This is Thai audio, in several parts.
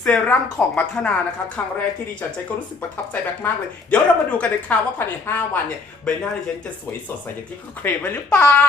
เซรั่มของมัทนานะคะ ครั้งแรกที่ดิฉันใช้ก็รู้สึกประทับใจมากๆเลย เดี๋ยวเรามาดูกันนะคะว่าภายใน 5 วันเนี่ยใบหน้าดิฉันจะสวยสดใสอย่างที่เขาเคลมไว้หรือเปล่า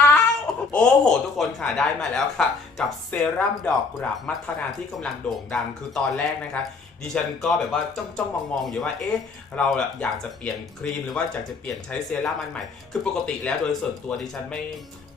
โอ้โห ทุกคนค่ะได้มาแล้วค่ะ กับเซรั่มดอกกุหลาบมัทนาที่กำลังโด่งดังคือตอนแรกนะคะดิฉันก็แบบว่าจ้องจ้องมองมองอยู่ว่า เอ๊ะ เราอะอยากจะเปลี่ยนครีมหรือว่าอยากจะเปลี่ยนใช้เซรั่มอันใหม่ คือปกติแล้วโดยส่วนตัวดิฉันไม่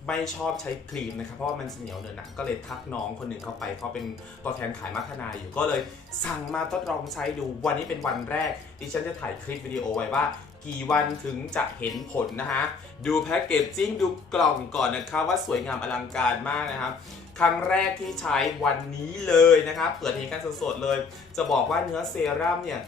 ไม่ชอบใช้ครีมนะครับ เพราะว่ามันเหนียวเนินหนะก็เลยทักน้องคนหนึ่งเข้าไปเขาเป็นตัวแทนขายมัทนาอยู่ก็เลยสั่งมาทดลองใช้ดูวันนี้เป็นวันแรก ดิฉันจะถ่ายคลิปวิดีโอไว้ว่า กี่วันถึงจะเห็นผลนะฮะ ดูแพ็กเกจจิ้งดูกล่องก่อนนะครับว่าสวยงามอลังการมากนะครับครั้งแรกที่ใช้วันนี้เลยนะครับเปิดเห็นกันสดๆเลย จะบอกว่าเนื้อเซรั่มเนี่ย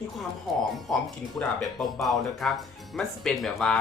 มีความหอมหอมกลิ่นกุหลาบแบบเบาๆนะครับมันเป็นแบบว่า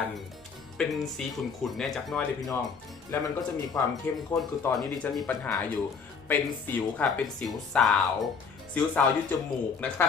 เป็นสีขุ่นๆเนี่ยจากน้อยเลยพี่น้อง แล้วมันก็จะมีความเข้มข้นคือตอนนี้ดิฉันมีปัญหาอยู่ เป็นสิวค่ะ เป็นสิวสาว สิวสาวยุดจมูกนะคะ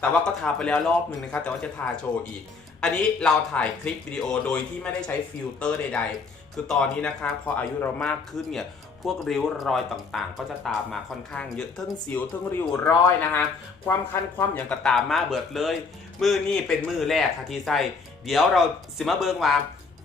แต่ว่าก็ทาไปแล้วรอบหนึ่งนะครับแต่ว่าจะทาโชว์อีก อันนี้เราถ่ายคลิปวิดีโอโดยที่ไม่ได้ใช้ฟิลเตอร์ใด ๆ คือตอนนี้นะคะ พออายุเรามากขึ้นเนี่ยพวกริ้วรอยต่างๆ ก็จะตามมาค่อนข้างเยอะทั้งสิวทั้งริ้วรอยนะฮะความคันความอย่างกระตามมาเบิดเลย มือนี่เป็นมือแรกค่ะที่ใส่เดี๋ยวเราสิมาเบิงว่า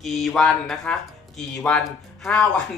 กี่วันนะคะ กี่วัน 5 วัน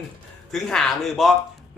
ถึงหามือบอ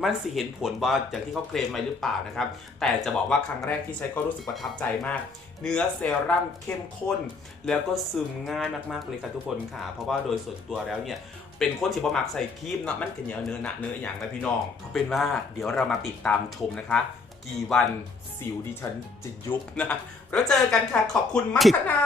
มันสิเห็นผลบออย่างที่เขาเคลมไว้หรือเปล่านะครับ แต่จะบอกว่าครั้งแรกที่ใช้ก็รู้สึกประทับใจมาก เนื้อเซรั่มเข้มข้น แล้วก็ซึมง่ายมากๆเลยค่ะทุกคนค่ะ เพราะว่าโดยส่วนตัวแล้วเนี่ย เป็นคนที่บ่มักใส่ครีมเนาะมันก็เหนียวเนื้อหนะเนื้ออย่างนะพี่น้องเอาเป็นว่าเดี๋ยวเรามาติดตามชมนะคะ กี่วันสิวดิฉันจะยุบนะแล้วเจอกันค่ะขอบคุณมัคคณา